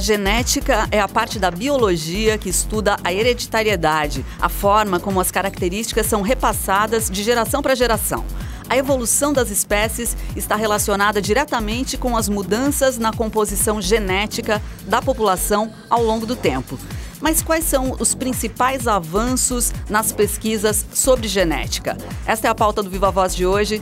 A genética é a parte da biologia que estuda a hereditariedade, a forma como as características são repassadas de geração para geração. A evolução das espécies está relacionada diretamente com as mudanças na composição genética da população ao longo do tempo. Mas quais são os principais avanços nas pesquisas sobre genética? Esta é a pauta do Viva Voz de hoje,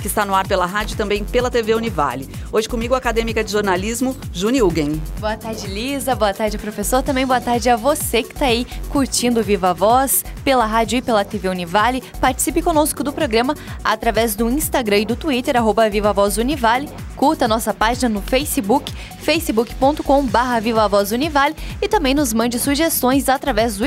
que está no ar pela rádio e também pela TV Univale. Hoje comigo a acadêmica de jornalismo, Juni Hugen. Boa tarde, Lisa. Boa tarde, professor. Também boa tarde a você que está aí curtindo o Viva Voz pela rádio e pela TV Univale. Participe conosco do programa através do Instagram e do Twitter, arroba Viva Voz Univale. Curta nossa página no Facebook, facebook.com Viva Voz Univale e também nos mande sugestões através do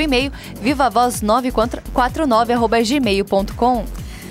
e-mail vivavoz949.gmail.com.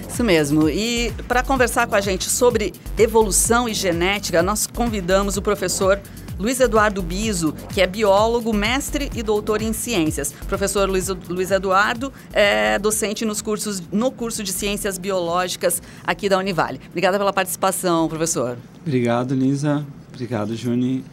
Isso mesmo. E para conversar com a gente sobre evolução e genética, nós convidamos o professor Luiz Eduardo Biso, que é biólogo, mestre e doutor em ciências. Professor Luiz, Luiz Eduardo é docente nos cursos, no curso de Ciências Biológicas aqui da Univale. Obrigada pela participação, professor. Obrigado, Lisa. Obrigado, Juni.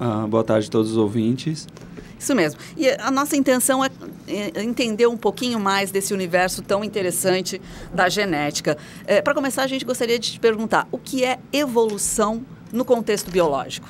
Uh, boa tarde a todos os ouvintes. Isso mesmo. E a nossa intenção é, é entender um pouquinho mais desse universo tão interessante da genética. É, Para começar, a gente gostaria de te perguntar: o que é evolução no contexto biológico?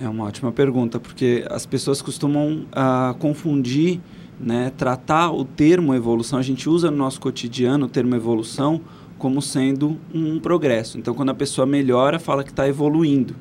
É uma ótima pergunta, porque as pessoas costumam uh, confundir, né, tratar o termo evolução, a gente usa no nosso cotidiano o termo evolução como sendo um progresso. Então, quando a pessoa melhora, fala que está evoluindo,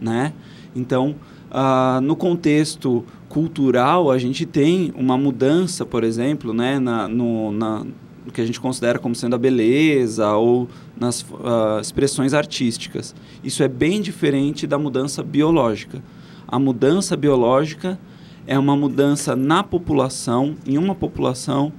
né? Então, Uh, no contexto cultural, a gente tem uma mudança, por exemplo, né, na, no, na, que a gente considera como sendo a beleza ou nas uh, expressões artísticas. Isso é bem diferente da mudança biológica. A mudança biológica é uma mudança na população, em uma população,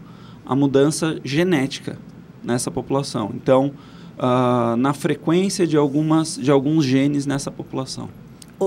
a mudança genética nessa população. Então, uh, na frequência de, algumas, de alguns genes nessa população.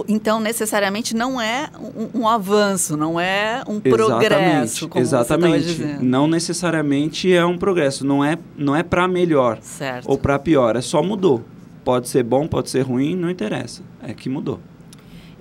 Então, necessariamente, não é um, um avanço, não é um progresso, como exatamente. você dizendo. Não necessariamente é um progresso, não é, não é para melhor certo. ou para pior, é só mudou. Pode ser bom, pode ser ruim, não interessa, é que mudou.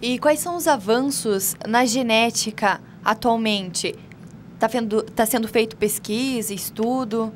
E quais são os avanços na genética atualmente? Está tá sendo feito pesquisa, estudo?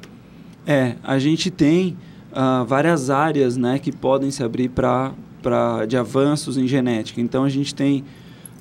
É, a gente tem uh, várias áreas né, que podem se abrir para pra, de avanços em genética. Então, a gente tem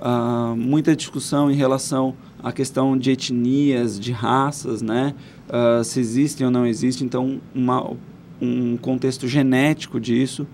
uh, muita discussão em relação à questão de etnias, de raças, né? Uh, se existem ou não existem. Então, uma, um contexto genético disso.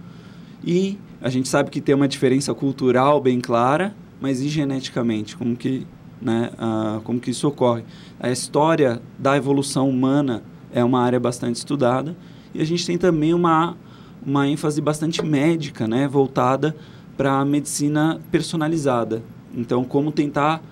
E a gente sabe que tem uma diferença cultural bem clara, mas e geneticamente? Como que, né, uh, como que isso ocorre? A história da evolução humana é uma área bastante estudada. E a gente tem também uma uma ênfase bastante médica, né, voltada para a medicina personalizada. Então, como tentar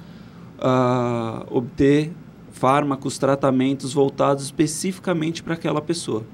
uh, obter fármacos, tratamentos voltados especificamente para aquela pessoa.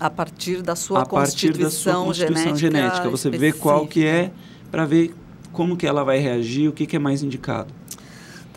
A partir da sua, a constituição, partir da sua constituição genética, genética. Você vê qual que é para ver como que ela vai reagir, o que, que é mais indicado.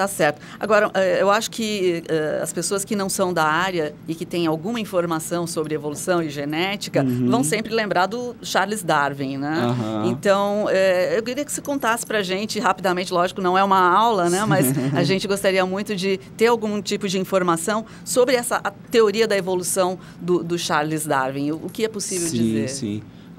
Tá certo. Agora, eh, eu acho que uh, as pessoas que não são da área e que têm alguma informação sobre evolução e genética uhum. vão sempre lembrar do Charles Darwin, né? Uhum. Então, uh, eu queria que você contasse para a gente rapidamente, lógico, não é uma aula, né? Mas a gente gostaria muito de ter algum tipo de informação sobre essa teoria da evolução do, do, Charles Darwin. O, o que é possível sim, dizer? Sim, sim.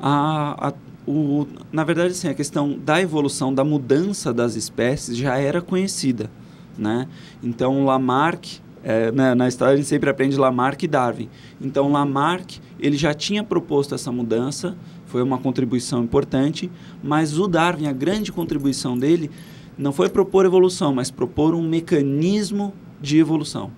A, o, na verdade, assim, a questão da evolução, da mudança das espécies já era conhecida né? Então Lamarck é, na, na, história a gente sempre aprende Lamarck e Darwin. Então Lamarck ele já tinha proposto essa mudança, foi uma contribuição importante, mas o Darwin a grande contribuição dele não foi propor evolução, mas propor um mecanismo de evolução.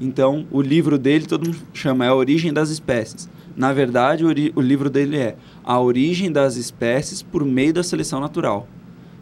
Então o livro dele todo mundo chama é a origem das espécies. Na verdade o, o livro dele é a origem das espécies por meio da seleção natural.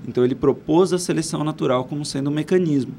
Então ele propôs a seleção natural como sendo um mecanismo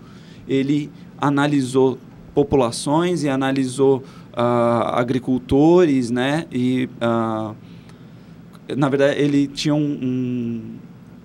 ele analisou populações e analisou uh, agricultores, né? E uh, na verdade ele tinha um, um,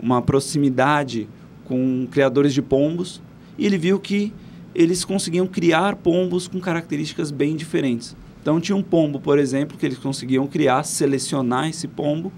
uma proximidade com criadores de pombos e ele viu que eles conseguiam criar pombos com características bem diferentes. Então tinha um pombo, por exemplo, que eles conseguiam criar, selecionar esse pombo,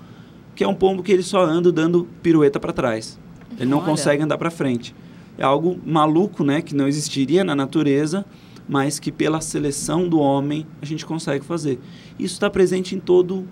que é um pombo que ele só anda dando pirueta para trás. Ele não Olha. consegue andar para frente. É algo maluco, né, que não existiria na natureza, mas que pela seleção do homem a gente consegue fazer. Isso está presente em todo,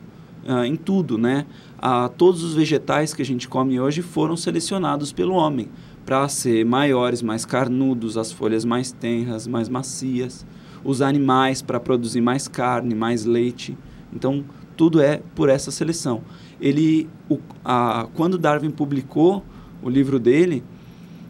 ah, em tudo, né? Ah, todos os vegetais que a gente come hoje foram selecionados pelo homem para ser maiores, mais carnudos, as folhas mais tenras, mais macias, os animais para produzir mais carne, mais leite. Então tudo é por essa seleção. Ele, o, a, quando Darwin publicou o livro dele,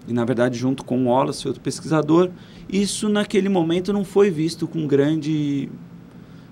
e na verdade junto com o Wallace, outro pesquisador, isso naquele momento não foi visto com grande,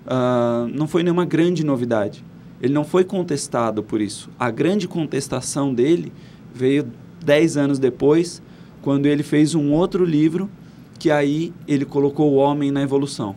ah, não foi nenhuma grande novidade. Ele não foi contestado por isso. A grande contestação dele veio dez anos depois, quando ele fez um outro livro que aí ele colocou o homem na evolução.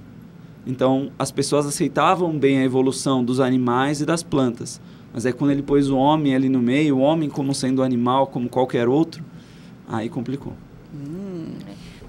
Então, as pessoas aceitavam bem a evolução dos animais e das plantas. Mas é quando ele pôs o homem ali no meio, o homem como sendo animal, como qualquer outro, aí complicou.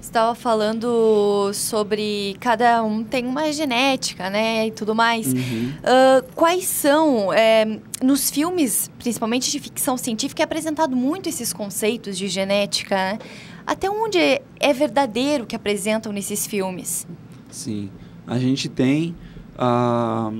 Você estava falando sobre cada um tem uma genética, né, e tudo mais. Uhum. Ah, quais são, é, nos filmes, principalmente de ficção científica, é apresentado muito esses conceitos de genética, né? Até onde é- verdadeiro que apresentam nesses filmes? Sim. A gente tem ah,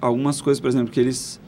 algumas coisas, por exemplo, que eles.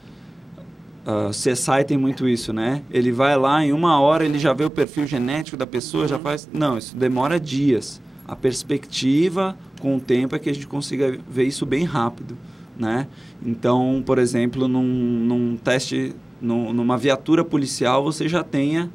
Uh, CSI tem muito isso, né? Ele vai lá, em uma hora ele já vê o perfil genético da pessoa, já faz. Não, isso demora dias. A perspectiva com o tempo é que a gente consiga ver isso bem rápido, né? Então, por exemplo, num, num teste, num, numa viatura policial, você já tenha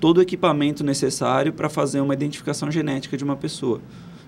todo o equipamento necessário para fazer uma identificação genética de uma pessoa.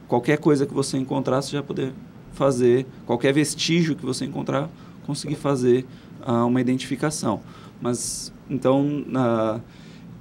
Qualquer coisa que você encontrar, você já poder fazer, qualquer vestígio que você encontrar, conseguir fazer ah, uma identificação. Mas, então, ah,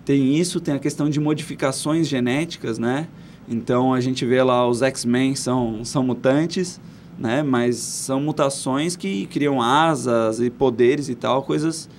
tem isso, tem a questão de modificações genéticas, né? Então, a gente vê lá os X-Men são, são mutantes, né? Mas são mutações que criam asas e poderes e tal, coisas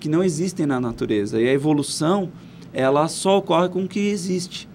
que não existem na natureza. E a evolução, ela só ocorre com o que existe.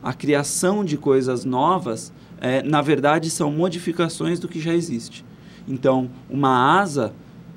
A criação de coisas novas, é, na verdade, são modificações do que já existe. Então, uma asa,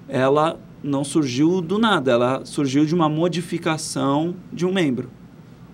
ela não surgiu do nada, ela surgiu de uma modificação de um membro.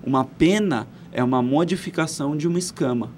Uma pena é uma modificação de uma escama.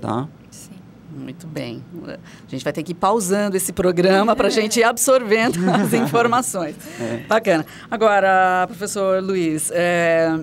Tá? Sim. Muito bem. A gente vai ter que ir pausando esse programa para a gente ir absorvendo as informações. É. Bacana. Agora, professor Luiz, é,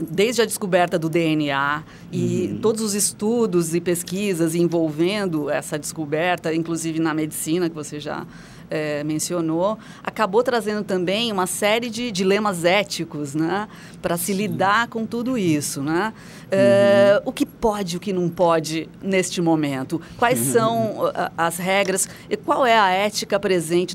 desde a descoberta do DNA e todos os estudos e pesquisas envolvendo essa descoberta, inclusive na medicina, que você já é, mencionou, acabou trazendo também uma série de dilemas éticos, né? Para se lidar com tudo isso, né? É, O que pode, o que não pode neste momento? Quais são a- as regras e qual é a ética presente,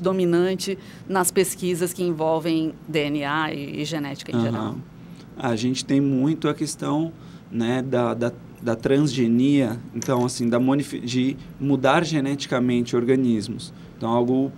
dominante nas pesquisas que envolvem DNA e, e genética em Aham. geral? A gente tem muito a questão né, da, da, da transgenia, então, assim, da de mudar geneticamente organismos. Então, algo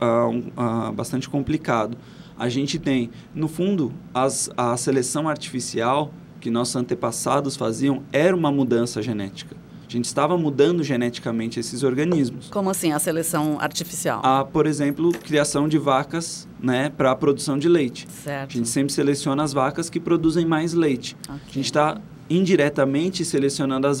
ah, um, ah, bastante complicado. A gente tem, no fundo, as, a seleção artificial que nossos antepassados faziam era uma mudança genética. A gente estava mudando geneticamente esses organismos. Como assim a seleção artificial? Há, por exemplo, criação de vacas né, para a produção de leite. A certo. gente sempre seleciona as vacas que produzem mais leite. Ok. A gente está indiretamente selecionando as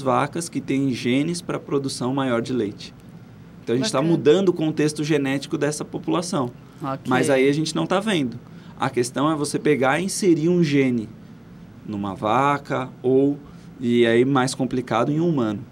vacas que têm genes para produção maior de leite. Então a gente está mudando o contexto genético dessa população. Ok. Mas aí a gente não está vendo. A questão é você pegar e inserir um gene numa vaca ou, e aí mais complicado, em um humano.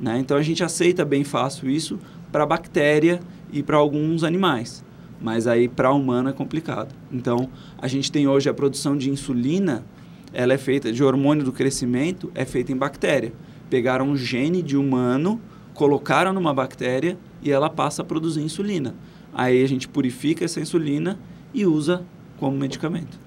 Né? Então a gente aceita bem fácil isso para bactéria e para alguns animais. Mas aí para humano é complicado. Então a gente tem hoje a produção de insulina, ela é feita de hormônio do crescimento, é feita em bactéria. Pegaram um gene de humano, colocaram numa bactéria e ela passa a produzir insulina. Aí a gente purifica essa insulina e usa como medicamento.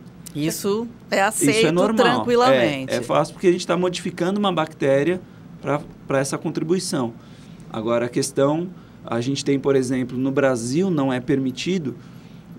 Isso é aceito Isso é normal. tranquilamente. É, é fácil porque a gente está modificando uma bactéria para essa contribuição. Agora, a questão, a gente tem, por exemplo, no Brasil não é permitido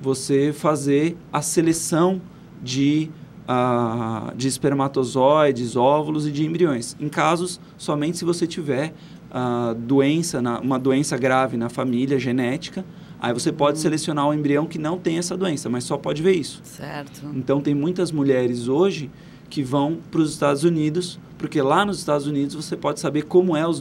você fazer a seleção de, ah, de espermatozoides, óvulos e de embriões. Em casos, somente se você tiver ah, doença, na, uma doença grave na família genética, Aí você pode selecionar o embrião que não tem essa doença, mas só pode ver isso. Certo. Então tem muitas mulheres hoje que vão para os Estados Unidos, porque lá nos Estados Unidos você pode saber como é os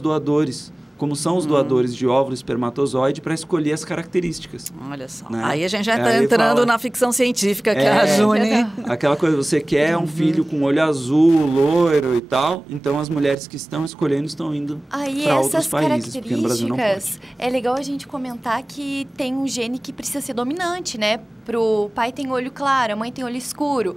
doadores como são os doadores de óvulo espermatozoide para escolher as características. Olha só. Né? Aí a gente já está entrando fala- na ficção científica, que é, É. a Juni. Aquela coisa, você quer um filho com olho azul, loiro e tal, então as mulheres que estão escolhendo estão indo para outros países, porque no Brasil não características, pode. é legal a gente comentar que tem um gene que precisa ser dominante, né? Pro pai tem olho claro, a mãe tem olho escuro.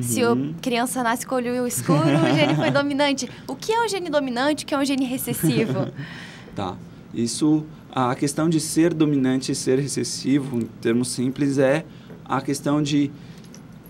Se a Uhum. criança nasce com olho escuro, o gene foi dominante. O que é um gene dominante? O que é um gene recessivo? Tá. Isso, a questão de ser dominante e ser recessivo, em termos simples, é a questão de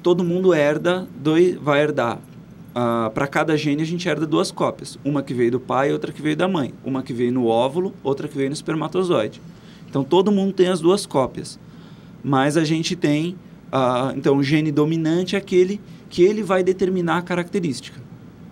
todo mundo herda, dois, vai herdar. para cada gene a gente herda duas cópias. Uma que veio do pai e outra que veio da mãe. Uma que veio no óvulo, outra que veio no espermatozoide. Então todo mundo tem as duas cópias. Mas a gente tem, ah, então o gene dominante é aquele que ele vai determinar a característica,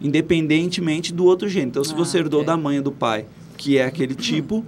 independentemente do outro gene. Então se Ah, você herdou da mãe ou do pai, que é aquele tipo,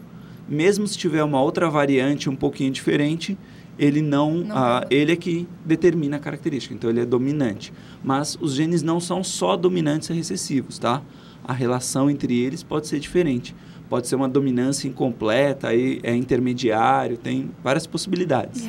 mesmo se tiver uma outra variante um pouquinho diferente, ele não, Não ah, ele é que determina a característica. Então ele é dominante. Mas os genes não são só dominantes e recessivos, tá? A relação entre eles pode ser diferente. Pode ser uma dominância incompleta, aí é intermediário, tem várias possibilidades,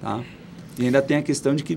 tá? E ainda tem a questão de que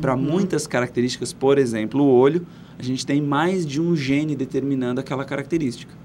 para muitas características, por exemplo, o olho, a gente tem mais de um gene determinando aquela característica.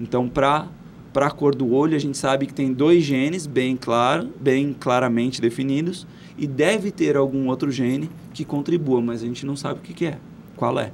Então, para a cor do olho, a gente sabe que tem dois genes bem claro, bem claramente definidos e deve ter algum outro gene que contribua, mas a gente não sabe o que, que é, qual é,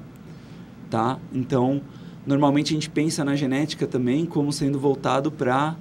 tá? Então, normalmente a gente pensa na genética também como sendo voltado para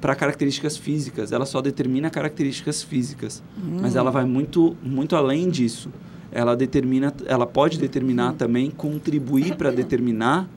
para características físicas. Ela só determina características físicas, mas ela vai muito muito além disso. Ela determina, ela pode determinar também contribuir para determinar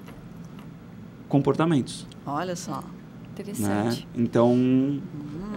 comportamentos. Olha só. Né? Interessante. Então,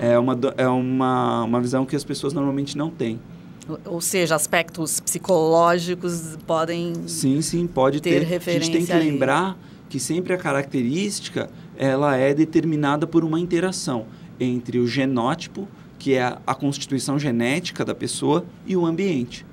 é, uma, é uma, uma visão que as pessoas normalmente não têm. Ou- seja, aspectos psicológicos podem. Sim, sim, pode Ter ter. a gente tem referência que ali. lembrar que sempre a característica ela é determinada por uma interação entre o genótipo, que é a, a constituição genética da pessoa, e o ambiente.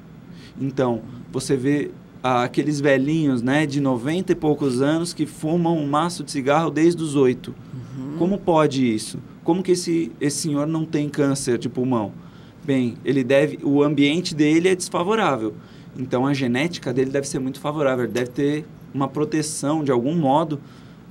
Então, você vê aqueles velhinhos né, de 90 e poucos anos que fumam um maço de cigarro desde os oito. Como pode isso? Como que esse, esse senhor não tem câncer de pulmão? Bem, ele deve, o ambiente dele é desfavorável. Então a genética dele deve ser muito favorável. Ele deve ter uma proteção de algum modo,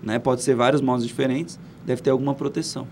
né? Pode ser vários modos diferentes. Deve ter alguma proteção.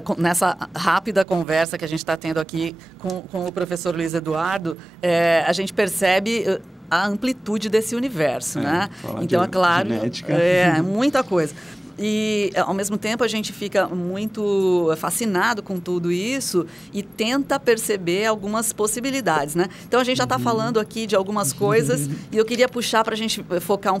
Com- nessa rápida conversa que a gente está tendo aqui com, com o professor Luiz Eduardo, eh, a gente percebe eh, a amplitude desse universo, É, né? Então, de é claro, genética. é muita coisa. E, ao mesmo tempo, a gente fica muito fascinado com tudo isso e tenta perceber algumas possibilidades, né? Então, a gente já está falando aqui de algumas coisas e eu queria puxar para a gente focar um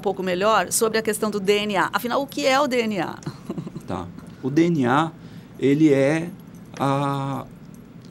pouco melhor sobre a questão do DNA. Afinal, o que é o DNA? Tá. O DNA, ele é a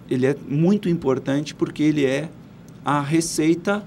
ele é muito importante porque ele é a receita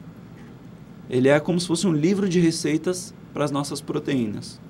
ele é como se fosse um livro de receitas para as nossas proteínas.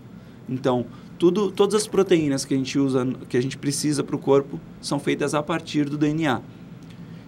Então, tudo, todas as proteínas que a gente usa, que a gente precisa para o corpo, são feitas a partir do DNA.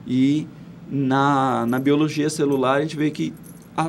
E na, na biologia celular, a gente vê que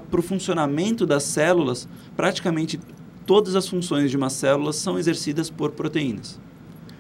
para o funcionamento das células, praticamente todas as funções de uma célula são exercidas por proteínas.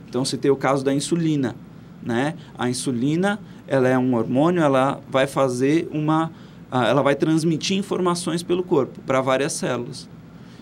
Então, se tem o caso da insulina, né? A insulina, ela é um hormônio, ela vai fazer uma, ah, ela vai transmitir informações pelo corpo para várias células.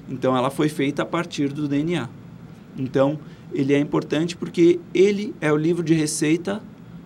Então, ela foi feita a partir do DNA. Então, ele é importante porque ele é o livro de receita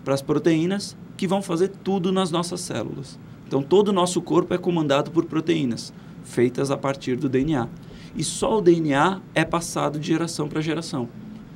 para as proteínas que vão fazer tudo nas nossas células. Então, todo o nosso corpo é comandado por proteínas feitas a partir do DNA. E só o DNA é passado de geração para geração.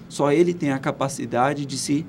Só ele tem a capacidade de se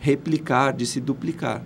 replicar, de se duplicar.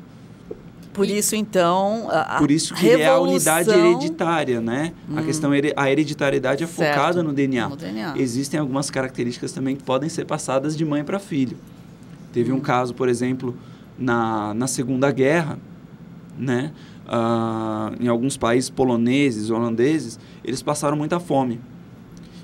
Por isso, então, a, a Por isso que ele é a unidade revolução- hereditária, né? A questão a hereditariedade é Certo. focada no DNA. No DNA. Existem algumas características também que podem ser passadas de mãe para filho. Teve Hum. um caso, por exemplo, na, na Segunda Guerra, né? Ah, em alguns países poloneses, holandeses, eles passaram muita fome.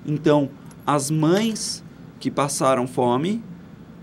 Então, as mães que passaram fome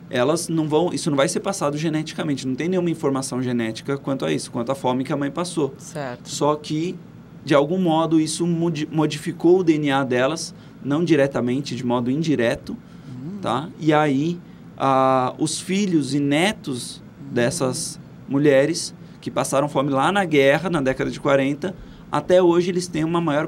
elas não vão, isso não vai ser passado geneticamente, não tem nenhuma informação genética quanto a isso, quanto à fome que a mãe passou. Certo. Só que de algum modo isso modificou o DNA delas, não diretamente, de modo indireto, uhum. tá? E aí ah, os filhos e netos dessas mulheres que passaram fome lá na guerra, na década de 40, até hoje eles têm uma maior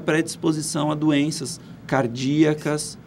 predisposição a doenças cardíacas,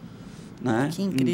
né?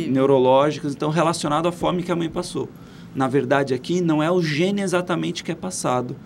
neurológicas, então relacionado à fome que a mãe passou. Na verdade, aqui não é o gene exatamente que é passado,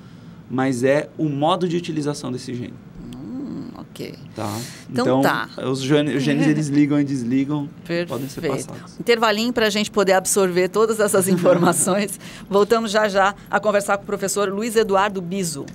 mas é o modo de utilização desse gene. Hum, ok. Tá. Então, então tá. Os genes, os genes eles ligam e desligam, Perfeito. podem ser passados. Intervalinho para a gente poder absorver todas essas informações. Voltamos já já a conversar com o professor Luiz Eduardo Biso.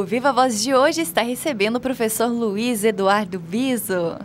O Viva Voz de hoje está recebendo o professor Luiz Eduardo Biso.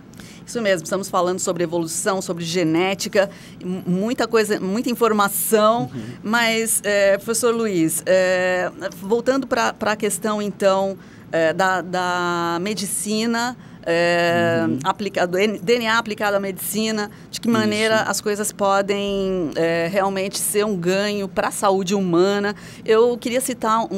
Isso mesmo, estamos falando sobre evolução, sobre genética, muita coisa, muita informação. Uhum. Mas, é, professor Luiz, é, voltando para a questão, então, é, da, da medicina, é, uhum. aplicado, DNA aplicado à medicina, de que maneira Isso. as coisas podem é, realmente ser um ganho para a saúde humana. Eu queria citar um,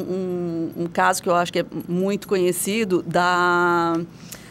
um, um, caso que eu acho que é muito conhecido da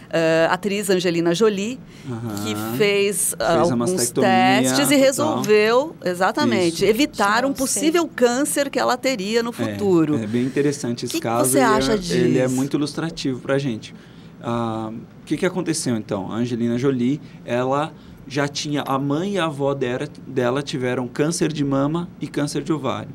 uh, atriz Angelina Jolie, uhum. que fez, uh, fez alguns testes e resolveu, exatamente, Isso. evitar um possível sei. câncer que ela teria no futuro. É, é bem interessante esse que caso. Que você acha é, disso? Ele é muito ilustrativo para a gente. Uh, o que, que aconteceu então? A Angelina Jolie, ela já tinha a mãe e a avó dela, dela tiveram câncer de mama e câncer de ovário,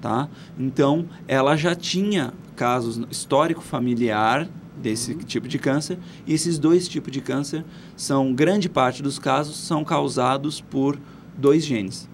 tá? Então ela já tinha casos histórico familiar desse uhum. tipo de câncer e esses dois tipos de câncer são grande parte dos casos são causados por dois genes.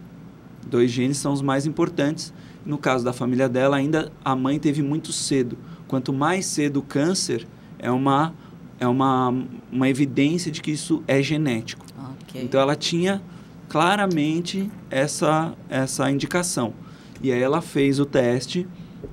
Dois genes são os mais importantes. No caso da família dela, ainda a mãe teve muito cedo. Quanto mais cedo o câncer, é uma, é uma, uma evidência de que isso é genético. Okay. Então ela tinha claramente essa, essa indicação. E aí ela fez o teste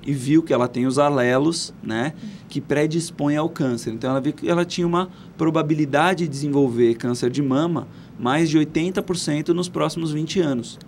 e viu que ela tem os alelos, né, que predispõem ao câncer. Então ela viu que ela tinha uma probabilidade de desenvolver câncer de mama mais de 80% nos próximos 20 anos.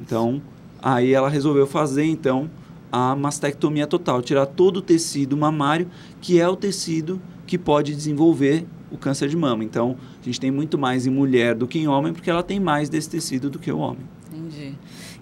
Então, aí ela resolveu fazer então a mastectomia total, tirar todo o tecido mamário, que é o tecido que pode desenvolver o câncer de mama. Então, a gente tem muito mais em mulher do que em homem, porque ela tem mais desse tecido do que o homem.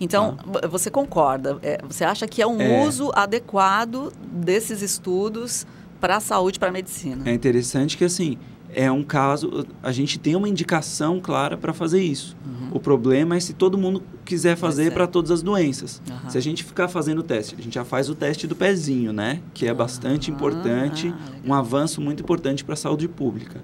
Então, ah. você concorda? É, você acha que é um é. uso adequado desses estudos para a saúde, para a medicina? É interessante que, assim, é um caso, a gente tem uma indicação clara para fazer isso. Uhum. O problema é se todo mundo quiser fazer para todas as doenças. Uhum. Se a gente ficar fazendo o teste, a gente já faz o teste do pezinho, né? Que é bastante importante, um avanço muito importante para a saúde pública.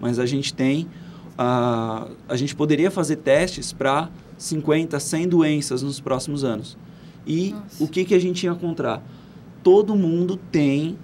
Mas a gente tem, uh, a gente poderia fazer testes para 50, 100 doenças nos próximos anos. E Nossa. o que, que a gente ia encontrar? Todo mundo tem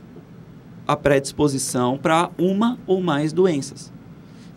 a predisposição para uma ou mais doenças.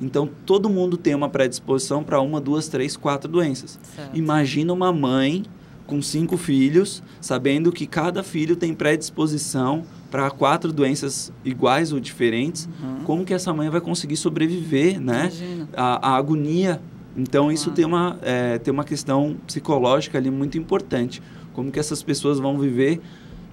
Então, todo mundo tem uma predisposição para uma, duas, três, quatro doenças. Certo. Imagina uma mãe com cinco filhos, sabendo que cada filho tem predisposição para quatro doenças iguais ou diferentes. Uhum. Como que essa mãe vai conseguir sobreviver, né? A, a, agonia. Então, isso tem, uma, é, tem uma questão psicológica ali muito importante. Como que essas pessoas vão viver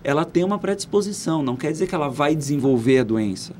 ela tem uma predisposição, não quer dizer que ela vai desenvolver a doença,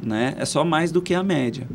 né? É só mais do que a média.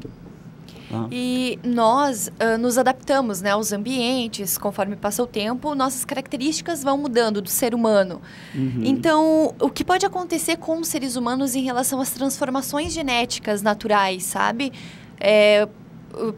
Tá? E nós uh, nos adaptamos né, aos ambientes, conforme passa o tempo, nossas características vão mudando do ser humano. Uhum. Então, o que pode acontecer com os seres humanos em relação às transformações genéticas naturais, sabe? É,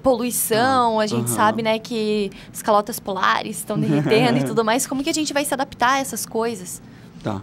poluição, a gente uhum. sabe, né, que as calotas polares estão derretendo e tudo mais. Como que a gente vai se adaptar a essas coisas? Tá.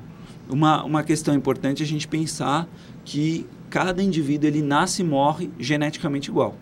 Uma, uma questão importante é a gente pensar que cada indivíduo ele nasce e morre geneticamente igual,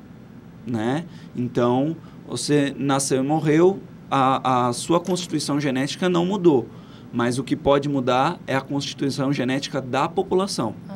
né? Então, você nasceu e morreu, a, a sua constituição genética não mudou, mas o que pode mudar é a constituição genética da população. Uhum.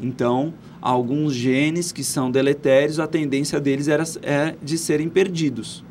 Então, alguns genes que são deletérios, a tendência deles era, é de serem perdidos,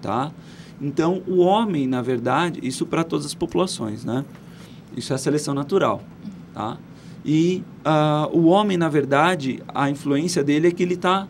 tá? Então, o homem, na verdade, isso para todas as populações, né? Isso é a seleção natural, tá? E uh, o homem, na verdade, a influência dele é que ele está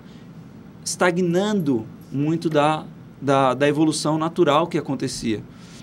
estagnando muito da, da, da evolução natural que acontecia.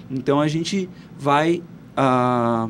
Então a gente vai a,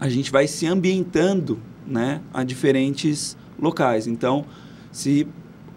a gente vai se ambientando né, a diferentes locais. Então, se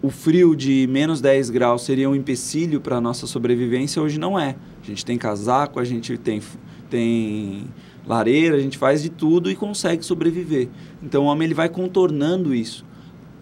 o frio de menos 10 graus seria um empecilho para a nossa sobrevivência, hoje não é. A gente tem casaco, a gente tem, tem lareira, a gente faz de tudo e consegue sobreviver. Então o homem ele vai contornando isso.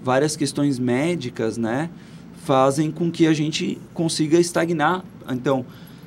Várias questões médicas, né, fazem com que a gente consiga estagnar. Então,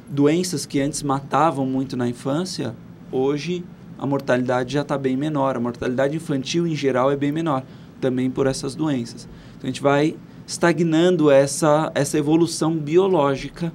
doenças que antes matavam muito na infância, hoje a mortalidade já está bem menor. A mortalidade infantil em geral é bem menor, também por essas doenças. Então a gente vai estagnando essa, essa evolução biológica,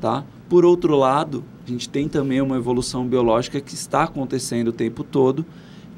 tá? Por outro lado, a gente tem também uma evolução biológica que está acontecendo o tempo todo,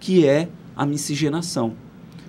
que é a miscigenação.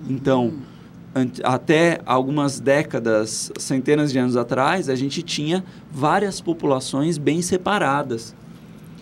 Então, até algumas décadas, centenas de anos atrás, a gente tinha várias populações bem separadas.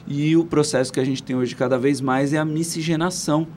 E o processo que a gente tem hoje cada vez mais é a miscigenação.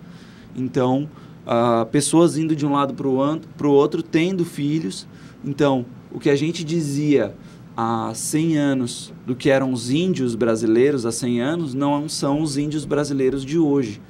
Então, uh, pessoas indo de um lado para o outro, tendo filhos. Então, o que a gente dizia há 100 anos do que eram os índios brasileiros há 100 anos, não são os índios brasileiros de hoje,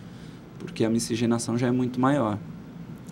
porque a miscigenação já é muito maior.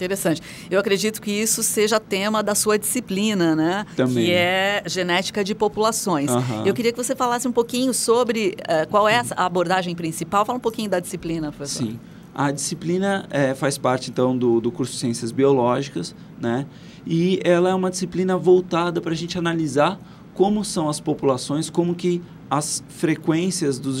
Interessante. Eu acredito que isso seja tema da sua disciplina, né? Também. Que é genética de populações. Uhum. Eu queria que você falasse um pouquinho sobre uh, qual é a abordagem principal. Fala um pouquinho da disciplina, professor. Sim. A disciplina é, faz parte, então, do, do curso de Ciências Biológicas, né? E ela é uma disciplina voltada para a gente analisar como são as populações, como que as frequências dos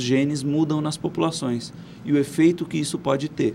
genes mudam nas populações e o efeito que isso pode ter.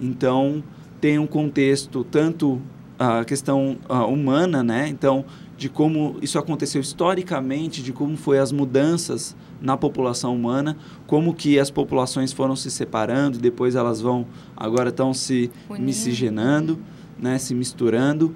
Então, tem um contexto tanto a questão uh, humana, né? Então, de como isso aconteceu historicamente, de como foi as mudanças na população humana, como que as populações foram se separando e depois elas vão agora estão se miscigenando, né, se misturando.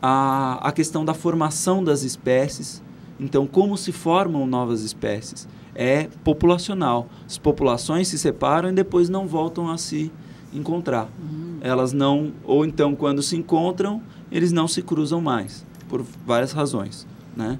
A, a questão da formação das espécies, então como se formam novas espécies é populacional. As populações se separam e depois não voltam a se encontrar. Uhum. Elas não ou então quando se encontram eles não se cruzam mais por várias razões, né?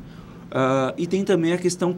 Uh, e tem também a questão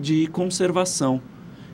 de conservação.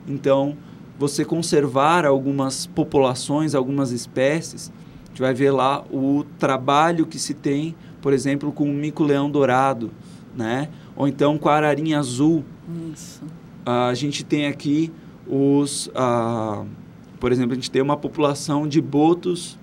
Então, você conservar algumas populações, algumas espécies, a gente vai ver lá o trabalho que se tem, por exemplo, com o mico-leão dourado, né? Ou então com a ararinha azul. Isso. Uh, a gente tem aqui os... Uh, por exemplo, a gente tem uma população de botos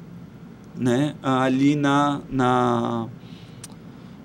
né? ali na, na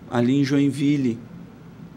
ali em Joinville,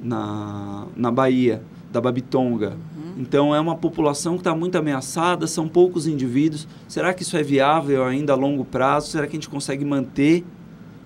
na, na Bahia, da Babitonga. Uhum. Então é uma população que está muito ameaçada, são poucos indivíduos. Será que isso é viável ainda a longo prazo? Será que a gente consegue manter?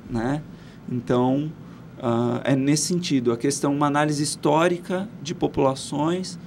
Né? Então uh, é nesse sentido, a questão uma análise histórica de populações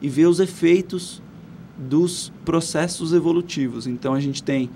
e ver os efeitos dos processos evolutivos. Então a gente tem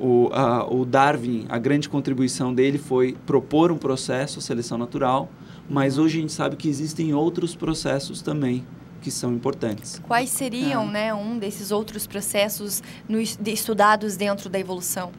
o, a, o Darwin, a grande contribuição dele foi propor um processo, seleção natural, mas hoje a gente sabe que existem outros processos também que são importantes. Quais seriam, é. né, um desses outros processos no, de, estudados dentro da evolução?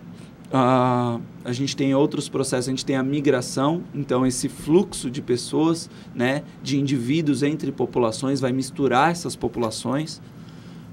Uh, a gente tem outros processos, a gente tem a migração, então esse fluxo de pessoas, né, de indivíduos entre populações, vai misturar essas populações.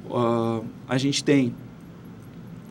Uh, a gente tem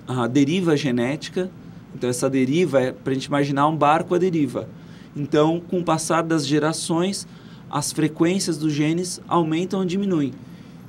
a deriva genética. Então, essa deriva é para a gente imaginar um barco à deriva. Então, com o passar das gerações, as frequências dos genes aumentam ou diminuem.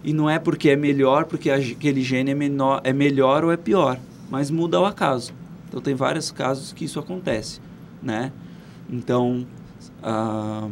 E não é porque é melhor, porque aquele gene é, menor, é melhor ou é pior, mas muda ao acaso. Então, tem vários casos que isso acontece, né? Então, ah,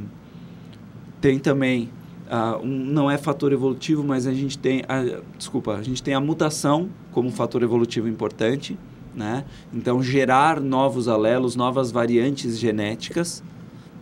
tem também, ah, um, não é fator evolutivo, mas a gente tem, a, desculpa, a gente tem a mutação, como um fator evolutivo importante, né? Então gerar novos alelos, novas variantes genéticas,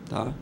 tá?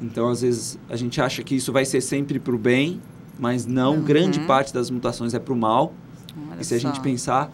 Então às vezes a gente acha que isso vai ser sempre para o bem, mas não. Uhum. Grande parte das mutações é para o mal. Olha e se a gente pensar,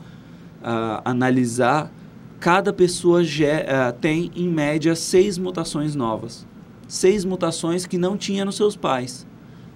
uh, analisar, cada pessoa uh, tem em média seis mutações novas, seis mutações que não tinha nos seus pais.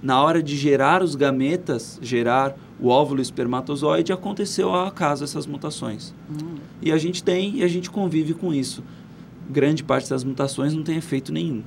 Na hora de gerar os gametas, gerar o óvulo espermatozoide, aconteceu ao acaso essas mutações. Hum. E a gente tem e a gente convive com isso. Grande parte das mutações não tem efeito nenhum.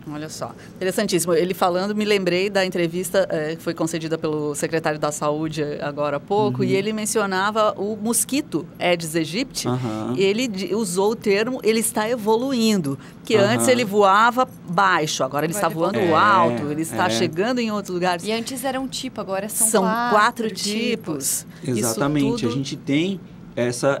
Olha só, interessantíssimo. Ele falando, me lembrei da entrevista é, que foi concedida pelo secretário da Saúde agora há pouco, uhum. e ele mencionava o mosquito Aedes aegypti. Uhum. Ele usou o termo, ele está evoluindo, que uhum. antes ele voava baixo, agora ele agora está voando é, alto, ele está é. chegando em outros lugares. E antes era um tipo, agora são, são quatro, quatro tipos. tipos. Exatamente, tudo... a gente tem essa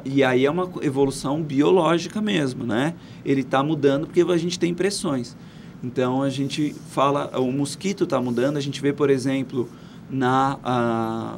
e aí é uma evolução biológica mesmo, né? Ele está mudando porque a gente tem pressões. Então a gente fala, o mosquito está mudando. A gente vê, por exemplo, na a,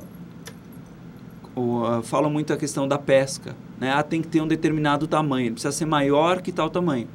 o, fala muito a questão da pesca, né? Ah, tem que ter um determinado tamanho, precisa ser maior que tal tamanho.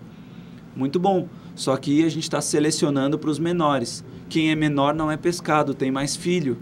Muito bom. Só que a gente está selecionando para os menores. Quem é menor não é pescado, tem mais filho.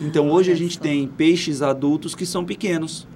Então hoje a gente tem peixes adultos que são pequenos.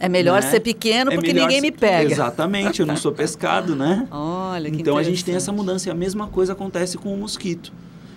É melhor né? ser pequeno é porque ninguém me pega. Exatamente, eu não sou pescado, né? Olha, que Então a gente tem essa mudança e a mesma coisa acontece com o mosquito.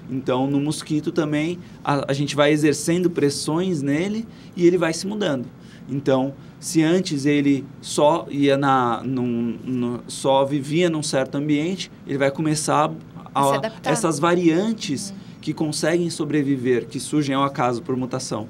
Então no mosquito também a, a gente vai exercendo pressões nele e ele vai se mudando. Então, se antes ele só ia na num, no, só vivia num certo ambiente, ele vai começar a, a essas variantes hum. que conseguem sobreviver, que surgem ao acaso por mutação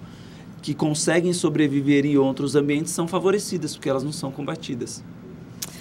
que conseguem sobreviver em outros ambientes são favorecidas, porque elas não são combatidas.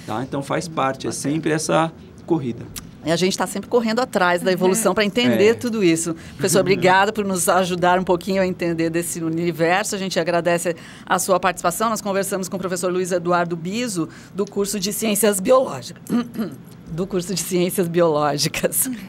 Tá? Então faz parte, é sempre essa corrida. E a gente está sempre correndo atrás da evolução para entender é. tudo isso. Professor, obrigada por nos ajudar um pouquinho a entender desse universo. A gente agradece a sua participação. Nós conversamos com o professor Luiz Eduardo Biso, do curso de Ciências Biológicas. do curso de Ciências Biológicas.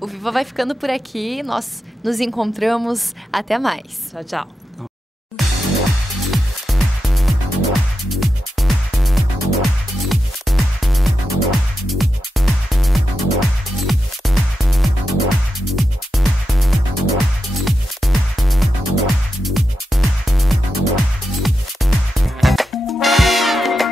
O Viva vai ficando por aqui. Nós nos encontramos. Até mais. Tchau, tchau.